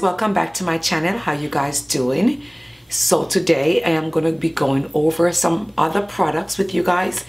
welcome back to my channel. How you guys doing? So today i am going to be going over some other products with you guys.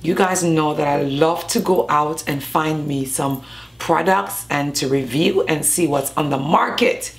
You guys know that i love to go out and find me some products and to review and see what's on the market.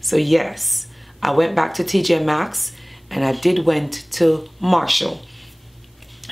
So yes i went back to tj maxx and i did went to marshall.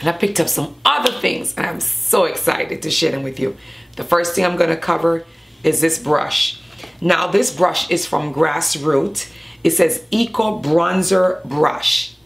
And i picked up some other things and i'm so excited to share them with you. The first thing i'm going to cover is this brush now this brush is from Grassroot. It says Eco Bronzer Brush.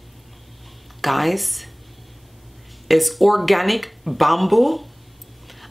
Guys, it's organic bamboo.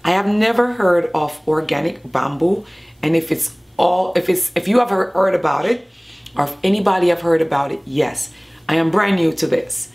I have never heard of organic bamboo. And if it's all, if it's, if you have heard about it, or if anybody have heard about it, yes, I am brand new to this.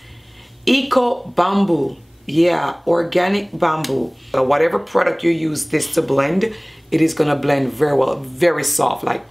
Eco Bamboo. Yeah, organic bamboo. So whatever product you use this to blend, it is gonna blend very well, very soft, like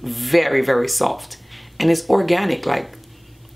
very, very soft. And it's organic, like,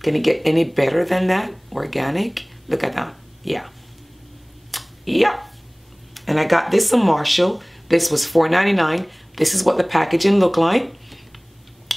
can it get any better than that? Organic, look at that, yeah. Yeah. And I got this from Marshall. This was $4.99. This is what the packaging look like.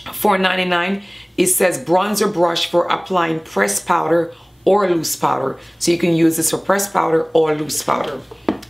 $4.99. It says bronzer brush for applying pressed powder or loose powder. So you can use this for pressed powder or loose powder.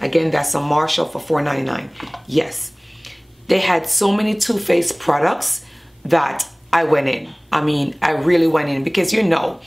Again, that's a Marshall for $4.99. Yes, they had so many Too Faced products that I went in. I mean, I really went in because you know,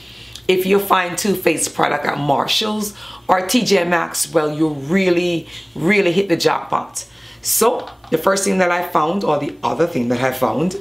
if you find Too Faced product at Marshall's or TJ Maxx, well, you really, really hit the jackpot. So the first thing that I found, or the other thing that I found,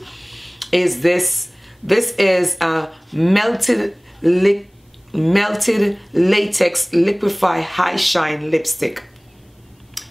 is this. This is a melted li melted latex liquify high shine lipstick.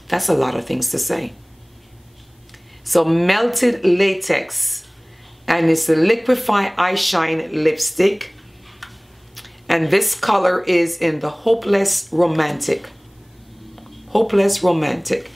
That's a lot of things to say. So melted latex. And it's a liquify eye shine lipstick. And this color is in the hopeless romantic. Hopeless romantic.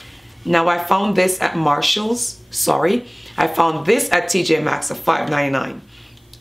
Now I found this at Marshall's. Sorry. I found this at TJ Maxx at $5.99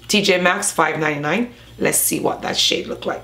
TJ Maxx $5.99 let's see what that shade look like.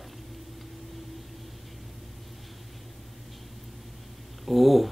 Ooh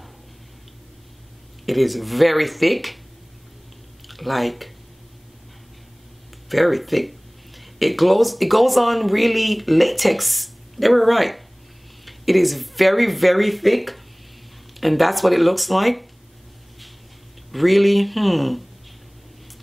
it is very thick, like very thick. It glows, it goes on really latex. They were right. It is very, very thick. And that's what it looks like. Really, hmm.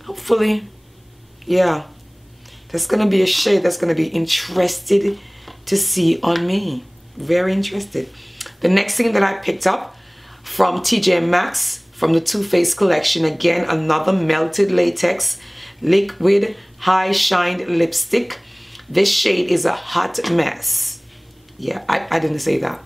Hopefully, yeah. That's gonna be a shade that's gonna be interested to see on me. Very interested. The next thing that I picked up from TJ Maxx from the Too Faced collection. Again, another melted latex liquid high shined lipstick. This shade is a hot mess. Yeah, I, I didn't say that.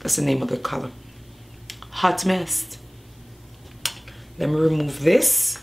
That's the name of the color. Hot mess. Let me remove this.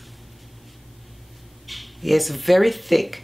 It's very thick.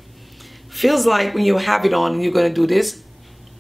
Feels like when you have it on you're gonna do this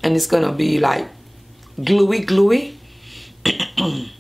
and it's gonna be like gluey gluey.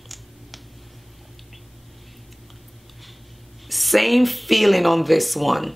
Same feeling on this one.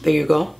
There you go.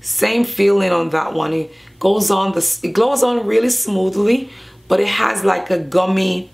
Same feeling on that one. It goes on, the, it goes on really smoothly, but it has like a gummy,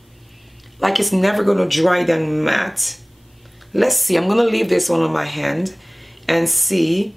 like it's never gonna dry down matte. Let's see, I'm gonna leave this one on my hand and see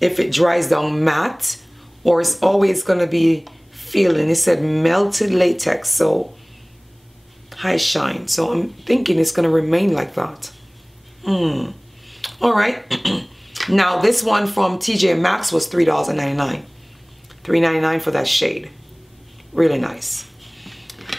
if it dries down matte or it's always gonna be feeling. It said melted latex, so high shine. So I'm thinking it's gonna remain like that. Mm. All right. now this one from TJ Maxx was $3.99. $3.99 for that shade. Really nice.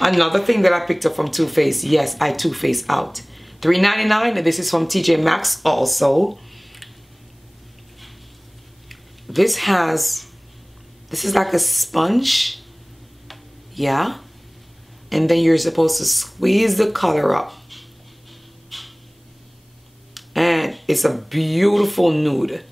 Another thing that I picked up from Too Faced. Yes, I Too Faced out. $3.99 and this is from TJ Maxx also. This has, this is like a sponge. Yeah. And then you're supposed to squeeze the color up. It's a beautiful nude.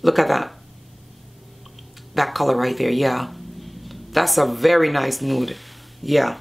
Look at that. That color right there, yeah. That's a very nice nude. Yeah.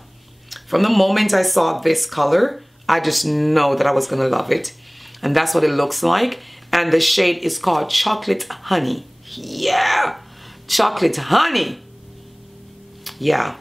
From the moment I saw this color, I just know that I was gonna love it. And that's what it looks like. And the shade is called Chocolate Honey. Yeah. Chocolate Honey. Yeah.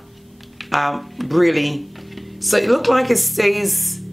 Um, really. So it looked like it stays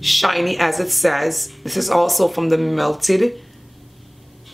shiny as it says. This is also from the melted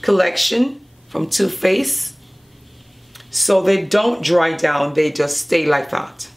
collection from Too Faced. So they don't dry down, they just stay like that.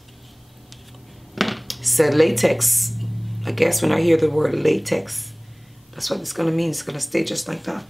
Said latex. I guess when I hear the word latex, that's what it's gonna mean. It's gonna stay just like that.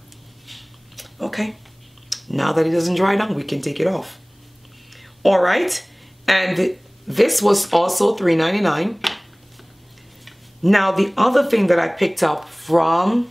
Okay, now that it doesn't dry down, we can take it off. All right, and this was also $3.99. Now the other thing that I picked up from,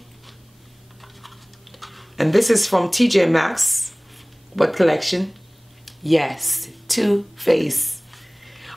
and this is from TJ Maxx, what collection? Yes, Too Faced.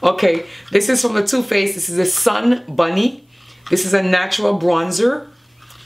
Okay, this is from the Too Faced. This is a Sun Bunny. This is a natural bronzer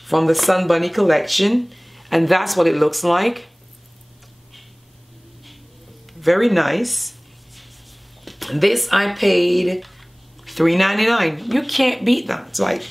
from the Sun Bunny collection. And that's what it looks like. Very nice. This I paid $3.99. You can't beat that. It's like,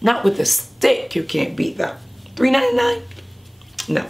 not with a stick, you can't beat that. $3.99? No.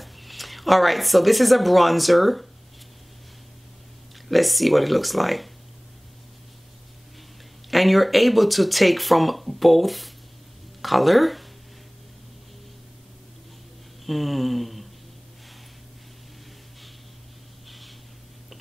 All right, so this is a bronzer. Let's see what it looks like. And you're able to take from both color. Hmm.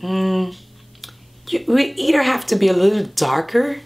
Hmm. You, we either have to be a little darker.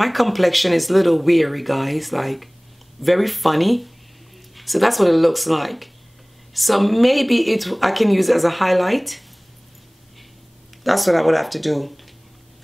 My complexion is a little weary, guys. Like, very funny. So that's what it looks like. So maybe it I can use it as a highlight. That's what I would have to do.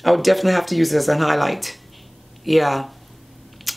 I would definitely have to use it as a highlight. Yeah.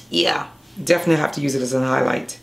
Yeah. Definitely have to use it as a highlight.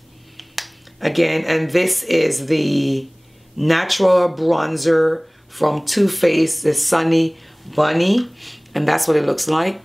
Again, and this is the Natural Bronzer from Too Faced, the Sunny Bunny. And that's what it looks like.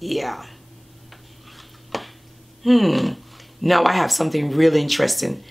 Yeah. Hmm. Now I have something really interesting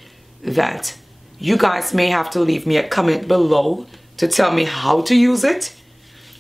that you guys may have to leave me a comment below to tell me how to use it.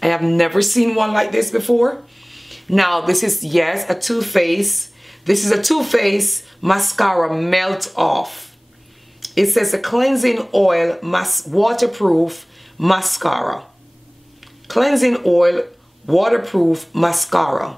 I have never seen one like this before. Now this is, yes, a Too Faced. This is a Too Faced mascara melt off. It says a cleansing oil mas waterproof mascara. Cleansing oil waterproof mascara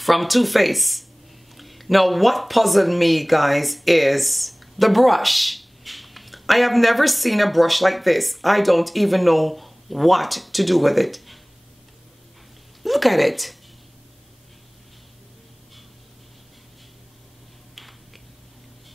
from Too Faced. Now what puzzled me guys is the brush. I have never seen a brush like this. I don't even know what to do with it. Look at it.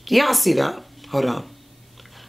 Y'all see that? Hold on.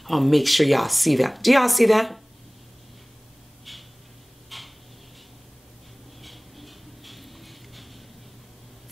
I'll make sure y'all see that. Do y'all see that?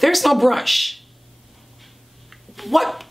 There's no brush. What,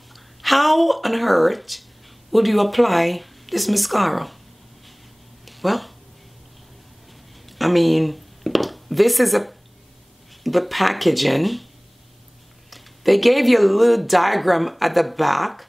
how on earth would you apply this mascara? Well, I mean, this is a the packaging. They gave you a little diagram at the back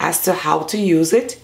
as to how to use it.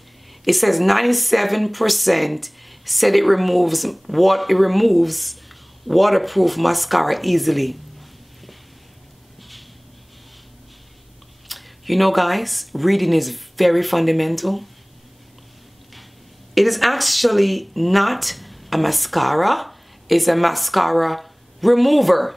It says 97% said it removes what it removes waterproof mascara easily. You know guys, reading is very fundamental. It is actually not a mascara, it's a mascara remover.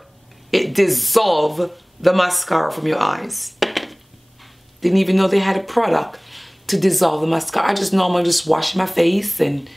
It dissolve the mascara from your eyes. Didn't even know they had a product to dissolve the mascara. I just normally just wash my face and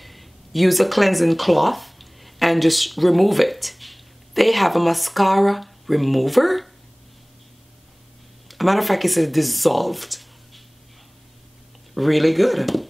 use a cleansing cloth and just remove it. They have a mascara remover. A matter of fact, it's a dissolved. Really good.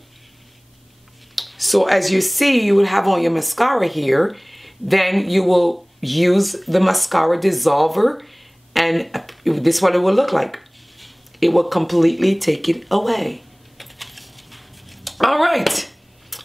So as you see, you will have on your mascara here, then you will use the mascara dissolver and this is what it will look like it will completely take it away. All right,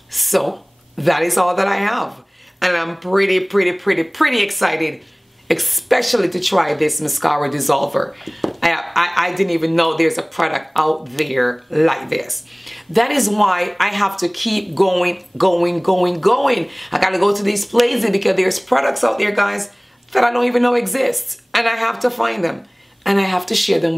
so that is all that I have. And I'm pretty, pretty, pretty, pretty excited, especially to try this mascara dissolver. I, I, I didn't even know there's a product out there like this. That is why I have to keep going, going, going, going. I gotta go to these places because there's products out there, guys, that I don't even know exist. And I have to find them. And I have to share them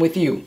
with you.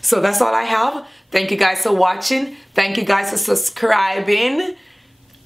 So that's all I have. Thank you guys for watching. Thank you guys for subscribing.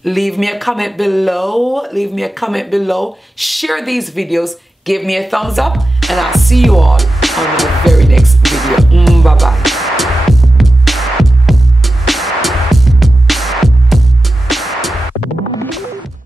Leave me a comment below. Leave me a comment below. Share these videos. Give me a thumbs up. And I'll see you all on the very next video. Mm, Bye-bye.